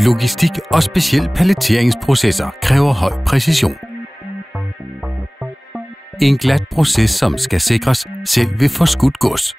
Logistik og specielt paletteringsprocesser kræver høj præcision. En glat proces, som skal sikres selv ved forskudt gods.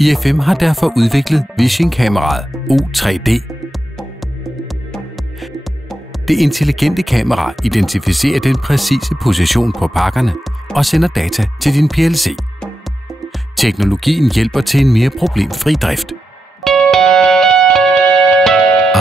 IFM har derfor udviklet Vision-kameraet O3D. Det intelligente kamera identificerer den præcise position på pakkerne og sender data til din PLC. Teknologien hjælper til en mere problemfri drift.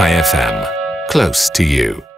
IFM. Close to you.